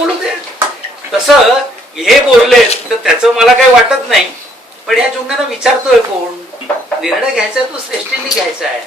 बोलू दे. तसं हे बोलले तर त्याचं मला काही वाटत नाही. पण या चुंगानं विचारतोय कोण? निर्णय घ्यायचा तो श्रेष्ठींनी घ्यायचा आहे.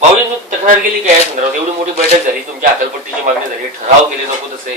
भाऊजींनी तक्रार केली काय संदर्भात? एवढी मोठी बैठक झाली तुमच्या अकलपट्टीची मागणी झाली ठराव केले नको तसे.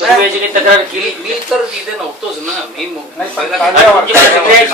तक्रार केली? मी तर तिथे नव्हतोच ना. मी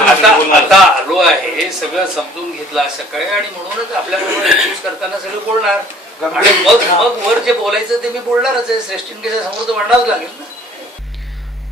आता. आता आलो आहे सगळं समजून घेतलं सकाळी आणि म्हणूनच आपल्याबरोबर यूज करताना सगळं बोलणार. आणि मग मग वर जे बोलायचं ते मी बोलणारच आहे. श्रेष्ठींच्या समोर तर मांडावंच लागेल ना.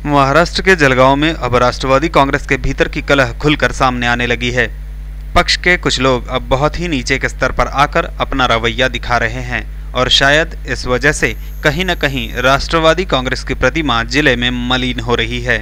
महाराष्ट्र के जलगांव में अब राष्ट्रवादी कांग्रेस के भीतर की कलह खुलकर सामने आने लगी है। पक्ष के कुछ लोग अब बहुत ही नीचे के स्तर पर आकर अपना रवैया दिखा रहे हैं और शायद इस वजह से कहीं न कहीं राष्ट्रवादी कांग्रेस की प्रतिमा ज़िले में मलिन हो रही है।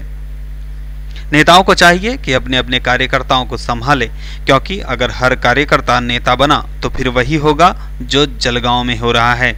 नेताओं को चाहिए कि अपने अपने कार्यकर्ताओं को संभाले, क्योंकि अगर हर कार्यकर्ता नेता बना तो फिर वही होगा जो जलगांव में हो रहा है।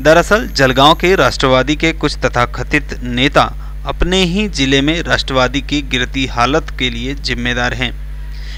दरअसल, जलगांव के राष्ट्रवादी के कुछ तथाकथित नेता अपने ही ज़िले में राष्ट्रवादी की गिरती हालत के लिए जिम्मेदार हैं,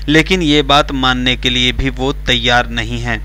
लेकिन ये बात मानने के लिए भी वो तैयार नहीं हैं।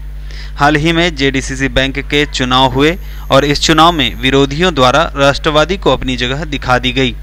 हाल ही में जेडीसीसी बैंक के चुनाव हुए और इस चुनाव में विरोधियों द्वारा राष्ट्रवादी को अपनी जगह दिखा दी गई।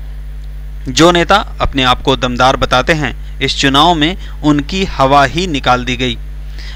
जो नेता अपने आप को दमदार बताते हैं, इस चुनाव में उनकी हवा ही निकाल दी गई।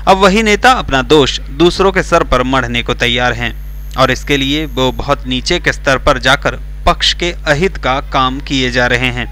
अब वही नेता अपना दोष दूसरों के सर पर मढ़ने को तैयार हैं और इसके लिए वो बहुत नीचे के स्तर पर जाकर पक्ष के अहित का काम किए जा रहे हैं।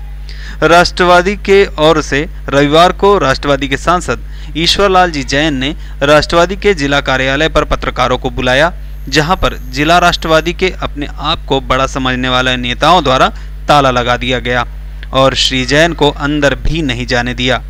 राष्ट्रवादी के ओर से रविवार को राष्ट्रवादी के सांसद ईश्वरलाल जी जैन ने राष्ट्रवादी के जिला कार्यालय पर पत्रकारों को बुलाया, जहाँ पर जिला राष्ट्रवादी के अपने आप को बड़ा समझने वाले नेताओं द्वारा ताला लगा दिया गया और श्री जैन को अंदर भी नहीं जाने दिया।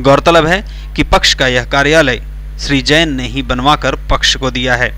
गौरतलब है कि पक्ष का यह कार्यालय श्री जैन ने ही बनवाकर पक्ष को दिया है।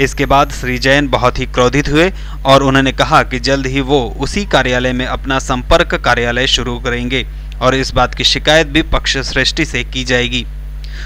इसके बाद श्री जैन बहुत ही क्रोधित हुए और उन्होंने कहा कि जल्द ही वो उसी कार्यालय में अपना संपर्क कार्यालय शुरू करेंगे और इस बात की शिकायत भी पक्ष श्रेष्ठी से की जाएगी।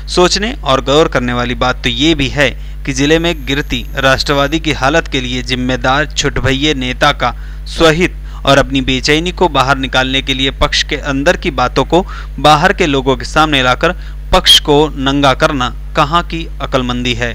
सोचने और गौर करने वाली बात तो ये भी है कि ज़िले में गिरती राष्ट्रवादी की हालत के लिए जिम्मेदार छुटभैये नेता का स्वहित और अपनी बेचैनी को बाहर निकालने के लिए पक्ष के अंदर की बातों को बाहर के लोगों के सामने लाकर पक्ष को नंगा करना कहाँ की अकलमंदी है?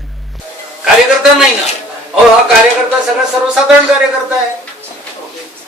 कार्यकर्ता नाही ना हा, कार्यकर्ता सर्वसाधारण कार्यकर्ता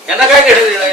यांना काय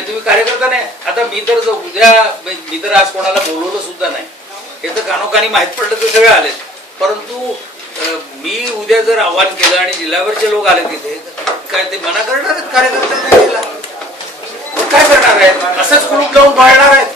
तुम्ही कार्यकर्ता नाही. आता मी तर उद्या, मी तर आज कोणाला बोलवलं सुद्धा नाही. हे तर कानोकानी पडलं तर सगळे परंतु मी उद्या जर आव्हान केलं आणि जिल्ह्यावरचे लोक आले तिथे काय ते मना करणार करणार आहेत. असंच कुलूप लावून पाळणार आहेत.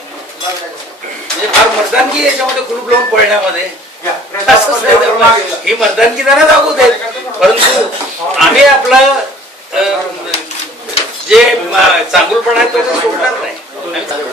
म्हणजे फार मर्दानगी याच्यामध्ये कुलूप लावून पळण्यामध्ये. ही मतदानगी त्यांना दाखवू देत. परंतु आम्ही आपलं जे चांगुलपणा आहे तो सोडणार नाही.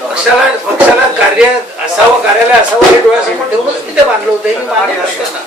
पक्षाला पक्षाला कार्य असावं कार्यालय असावं हे डोळ्यासमोर ठेवूनच मी ते बांधलं होतं. हे मी मान्य करतो ना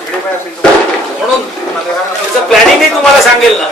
म्हणून त्याचं प्लॅनिंगही तुम्हाला सांगेल ना.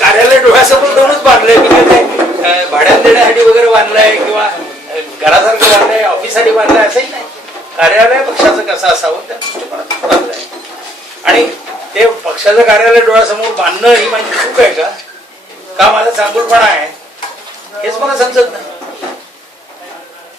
कार्यालय डोळ्यासमोर ठेवूनच बांधलंय. मी ते भाड्यात देण्यासाठी वगैरे बांधलाय किंवा घरासारखं बांधलंय ऑफिससाठी बांधलंय असंही नाही. कार्यालय पक्षाचं कसं असावं त्या दृष्टिकोनातून बांधलंय. आणि ते पक्षाचं कार्यालय डोळ्यासमोर बांधणं ही माझी चूक आहे का? का माझा चांगुलपणा आहे? हेच मला समजत नाही.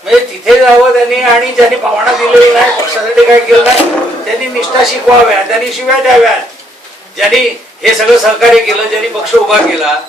म्हणजे तिथे जावं त्यांनी आणि ज्यांनी पावणा दिलेली नाही पक्षासाठी काय केलं नाही त्यांनी निष्ठा शिकवाव्या त्यांनी शिव्या द्याव्यात. ज्यांनी हे सगळं सहकार्य केलं ज्यांनी पक्ष उभा केला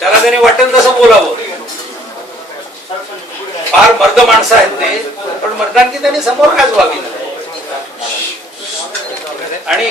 त्याला त्यांनी वाटेल तसं बोलावं. फार मर्द माणसं आहेत ते पण मतदानकी त्यांनी समोर गाजवावी आणि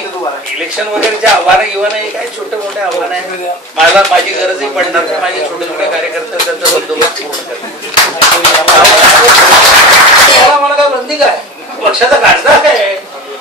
इलेक्शन वगैरेचे आव्हानं गिव्हानं हे काय छोटे मोठे आव्हान आहे मला माझी गरजही पडणार नाही माझे छोटे छोटे कार्यकर्ते त्यांचा बंदोबस्त. मला काय बंदी काय? पक्षाचा खासदार आहे?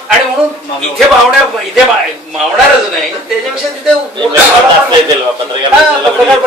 आणि म्हणून इथे मावण्या इथे मावणारच नाही. त्याच्यापेक्षा तिथे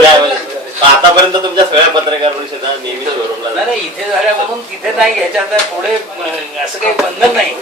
आतापर्यंत तुमच्या सगळ्या पत्रकार परिषदा नेहमी शोरूमला नाही नाही इथे झाल्या म्हणून तिथे नाही ह्याच्यात पुढे अं, असं काही बंधन नाही.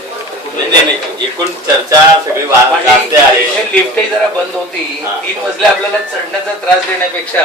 नाही नाही, नाही एकूण चर्चा सगळी वा- माझी वाढते आहे. इथे लिफ्टही जरा बंद होती. हा. तीन मजले आपल्याला चढण्याचा त्रास देण्यापेक्षा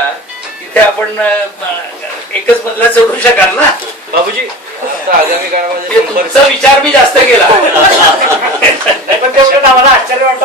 तिथे आपण अं, एकच मजला चढू शकाल ना? बाबूजी आता आगामी काळामध्ये हे तुमचा विचार मी जास्त केला. पण ते उलट आम्हाला आश्चर्य वाटतं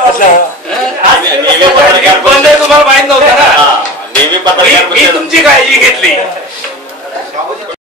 परिषद तुमची काळजी घेतली.